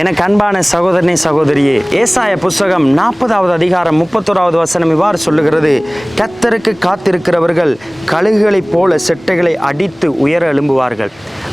எனக்கு அன்பான சகோதரனே சகோதரியே ஏசாய புஸ்தகம் நாற்பதாவது அதிகாரம் முப்பத்தோராவது வசனம் இவ்வாறு சொல்லுகிறது. கத்தருக்கு காத்திருக்கிறவர்கள் கழுகுகளைப் போல செட்டைகளை அடித்து உயர எழும்புவார்கள்.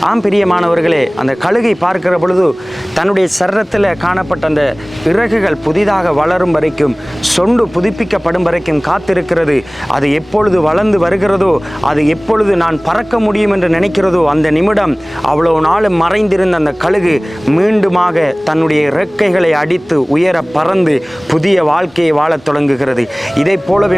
ஆம் பிரியமானவர்களே அந்த கழுகை பார்க்கிற பொழுது தன்னுடைய சரத்தில் காணப்பட்ட அந்த இறகுகள் புதிதாக வளரும் வரைக்கும் சொண்டு புதுப்பிக்கப்படும் வரைக்கும் காத்திருக்கிறது. அது எப்பொழுது வளர்ந்து வருகிறதோ அது எப்பொழுது நான் பறக்க முடியும் என்று நினைக்கிறதோ அந்த நிமிடம் அவ்வளவு நாள் மறைந்திருந்த அந்த கழுகு மீண்டுமாக தன்னுடைய இறக்கைகளை அடித்து உயர பறந்து புதிய வாழ்க்கையை வாழத் தொடங்குகிறது. இதை போலவே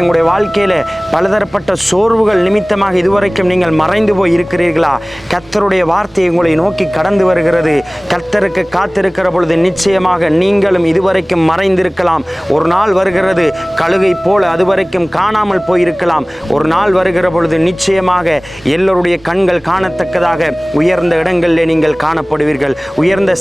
உங்களுடைய வாழ்க்கையில் பலதரப்பட்ட சோர்வுகள் நிமித்தமாக இதுவரைக்கும் நீங்கள் மறைந்து போய் இருக்கிறீர்களா? கத்தருடைய வார்த்தையை உங்களை நோக்கி கடந்து வருகிறது. கத்தருக்கு காத்திருக்கிற பொழுது நிச்சயமாக நீங்களும் இதுவரைக்கும் மறைந்திருக்கலாம். ஒரு நாள் வருகிறது கழுகை போல அதுவரைக்கும் காணாமல் போயிருக்கலாம். ஒரு நாள் வருகிற பொழுது நிச்சயமாக எல்லோருடைய கண்கள் காணத்தக்கதாக உயர்ந்த இடங்களில் நீங்கள் காணப்படுவீர்கள். உயர்ந்த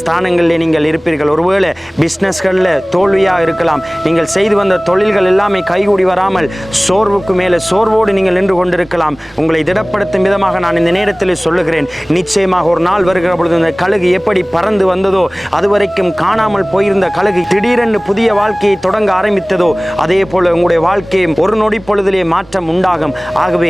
ஸ்தானங்களில் நீங்கள் இருப்பீர்கள். ஒருவேளை பிஸ்னஸ்களில் தோல்வியாக இருக்கலாம். நீங்கள் செய்து வந்த தொழில்கள் எல்லாமே கைகூடி வராமல் சோர்வுக்கு மேலே சோர்வோடு நீங்கள் நின்று கொண்டிருக்கலாம். உங்களை திடப்படுத்தும் விதமாக நான் இந்த நேரத்தில் சொல்லுகிறேன். நிச்சயமாக ஒரு நாள் வருகிற பொழுது இந்த கழுகு எப்படி பறந்து வந்ததோ அதுவரைக்கும் காணாமல் போயிருந்த கழுகு திடீரென்று புதிய வாழ்க்கையை தொடங்க ஆரம்பித்ததோ அதே போல உங்களுடைய வாழ்க்கையும் ஒரு நொடி பொழுதிலே மாற்றம் உண்டாகும். ஆகவே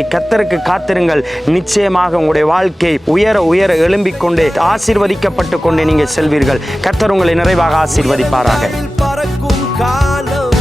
கத்தருக்கு காத்திருங்கள். நிச்சயமாக உங்களுடைய வாழ்க்கை உயர உயர எழும்பிக் கொண்டே ஆசீர்வதிக்கப்பட்டு கொண்டே நீங்கள் செல்வீர்கள். கத்தர் உங்களை நிறைவாக ஆசீர்வதிப்பாராக. பறக்கும் காலம்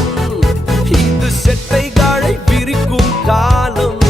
இந்து செட்டை காலை பிரிக்கும் காலம்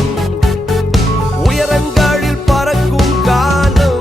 உயரங்காலில் பறக்கும் காலம்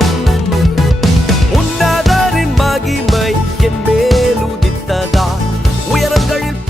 உன்னதரின் மகிமை என் மேலுதித்ததா உயரங்களில்